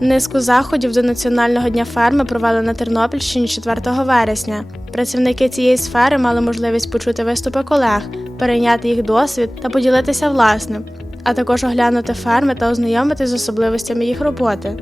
Низку заходів до Національного дня ферми провели на Тернопільщині 4 вересня. Працівники цієї сфери мали можливість почути виступи колег, перейняти їх досвід та поділитися власним, а також оглянути ферми та ознайомитись з особливостями їх роботи.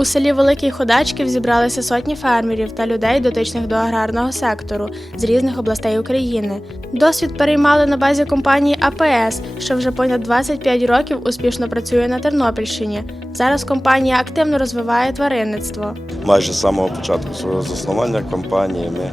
У селі Великий Ходачків зібралися сотні фермерів та людей, дотичних до аграрного сектору з різних областей України. Досвід переймали на базі компанії АПС, що вже понад 25 років успішно працює на Тернопільщині. Зараз компанія активно розвиває тваринництво. майже з самого початку свого заснування компанії ми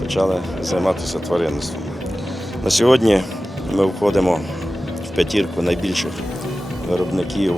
почали займатися тваринництвом. На сьогодні ми входимо в п'ятірку найбільших виробників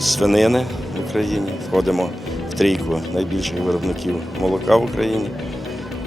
свинини в Україні, входимо в трійку найбільших виробників молока в Україні.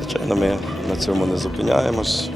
Звичайно, ми на цьому не зупиняємось.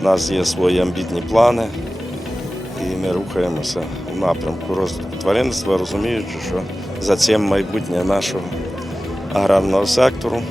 У нас є свої амбітні плани, і ми рухаємося в напрямку розвитку тваринництва, розуміючи, що за цим майбутнє нашого аграрного сектору.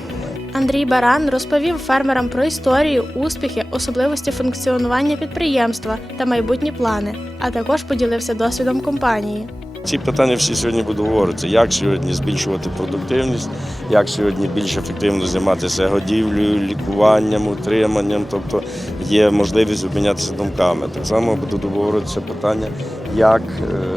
Андрій Баран розповів фермерам про історію, успіхи, особливості функціонування підприємства та майбутні плани, а також поділився досвідом компанії. Ці питання всі сьогодні будуть говоритися, як сьогодні збільшувати продуктивність, як сьогодні більш ефективно займатися годівлею, лікуванням, утриманням. Тобто є можливість обмінятися думками. Так само будуть обговорюватися питання, як е,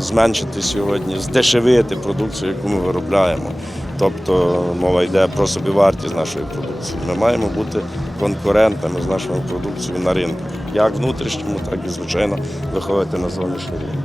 зменшити сьогодні, здешевити продукцію, яку ми виробляємо. Тобто мова йде про собівартість нашої продукції. Ми маємо бути конкурентами з нашою продукцією на ринку, як внутрішньому, так і звичайно виходити на зовнішній ринок.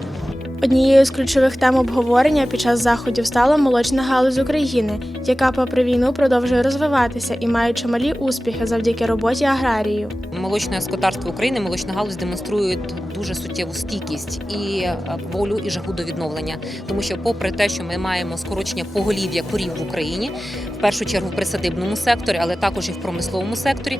Однією з ключових тем обговорення під час заходів стала молочна галузь України, яка попри війну продовжує розвиватися і має чималі успіхи завдяки роботі аграріїв. Молочне господарство України, молочна галузь демонструють дуже суттєву стійкість і е, волю і жагу до відновлення. Тому що, попри те, що ми маємо скорочення поголів'я корів в Україні, в першу чергу в присадибному секторі, але також і в промисловому секторі,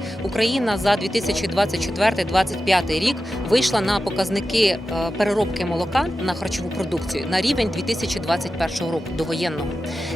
Україна за 2024-2025 рік вийшла на показники е, переробки молока на харчову продукцію на рівень 2021 року довоєнного.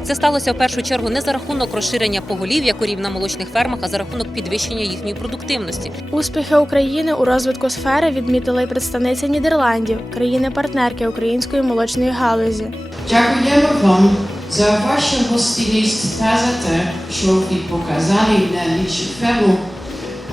Це сталося в першу чергу не за рахунок розширення поголів'я корів на молочних фермах, а за рахунок підвищення їхньої продуктивності. Успіхи України у розвитку сфери відмітила й представниця Нідерландів, країни-партнерки української молочної галузі. Дякуємо вам за вашу гостинність та за те, що ви показали на ферму,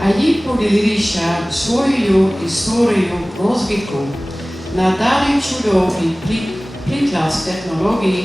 а й поділилися своєю історією розвитку. Надали чудовий при- приклад технологій,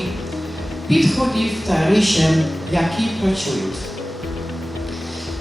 підходів та рішень, які працюють.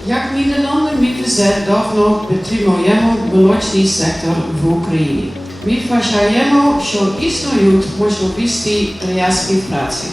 Як Нідерланди, ми вже давно підтримуємо молочний сектор в Україні. Ми вважаємо, що існують можливості для співпраці.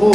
У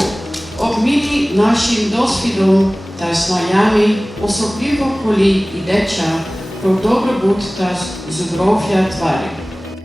обміні нашим досвідом та знаннями, особливо коли йдеться про добробут та здоров'я тварин.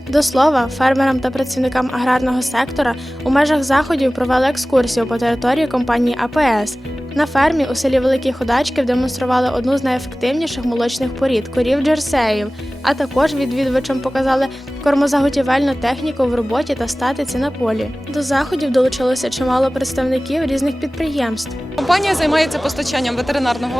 До слова, фермерам та працівникам аграрного сектора у межах заходів провели екскурсію по території компанії АПС. На фермі у селі Великі Ходачків демонстрували одну з найефективніших молочних порід корів джерсеїв, а також відвідувачам показали кормозаготівельну техніку в роботі та статиці на полі. До заходів долучилося чимало представників різних підприємств. Компанія займається постачанням ветеринарного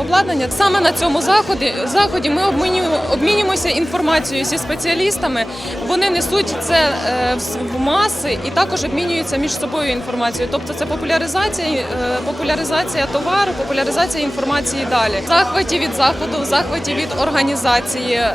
обладнання. Саме на цьому заході заході ми обмінюємо обмінюємося інформацією зі спеціалістами. Вони несуть це е, в маси і також обмінюються між собою інформацією. Тобто це популяризація, е, популяризація товару, популяризація інформації далі. Захваті від заходу, захваті від організації е,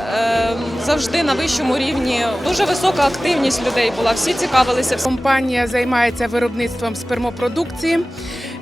завжди на вищому рівні. Дуже висока активність людей була. Всі цікавилися. Компанія займається виробництвом спермопродукції,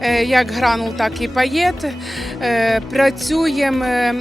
е, як гранул, так і паєт. Е, Працюємо е,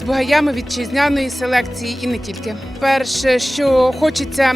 з бугаями вітчизняної селекції і не тільки. Перше, що хочеться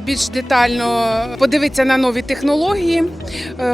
більш детально подивитися на нові технології,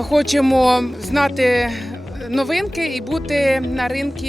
хочемо знати новинки і бути на ринку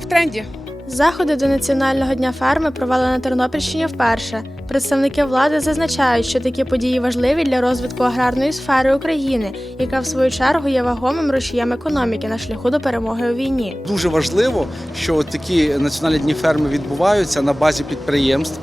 в тренді. Заходи до Національного дня ферми провели на Тернопільщині вперше. Представники влади зазначають, що такі події важливі для розвитку аграрної сфери України, яка в свою чергу є вагомим рушієм економіки на шляху до перемоги у війні. Дуже важливо, що такі національні дні ферми відбуваються на базі підприємств.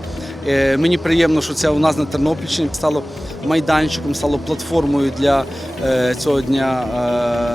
Е, Мені приємно, що це у нас на Тернопільщині стало майданчиком, стало платформою для е, цього дня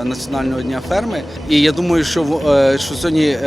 е, національного дня ферми. І я думаю, що сьогодні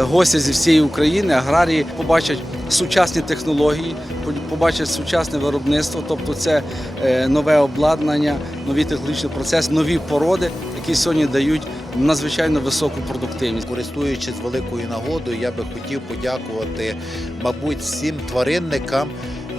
гості зі всієї України, аграрії побачать сучасні технології, по- побачать сучасне виробництво, тобто це е, нове обладнання, нові технологічні процеси, нові породи, які сьогодні дають надзвичайно високу продуктивність. Користуючись великою нагодою, я би хотів подякувати, мабуть, всім тваринникам,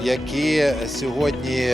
які сьогодні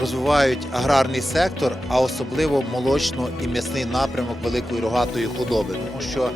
розвивають аграрний сектор, а особливо молочно і м'ясний напрямок великої рогатої худоби. Тому що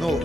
ну,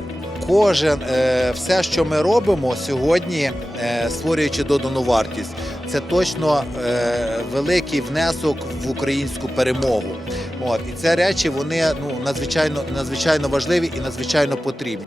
кожен, е, все, що ми робимо сьогодні, е, створюючи додану вартість, це точно е, великий внесок в українську перемогу. От і це речі вони ну надзвичайно надзвичайно важливі і надзвичайно потрібні.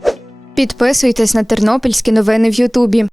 Підписуйтесь на тернопільські новини в Ютубі.